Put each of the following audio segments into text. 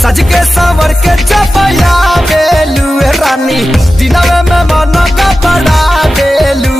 सज के सावर के चपया बेलू रानी। दिन में मन का बड़ा बेलू।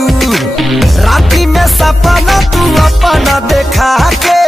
राती में सपना तू अपना देखा के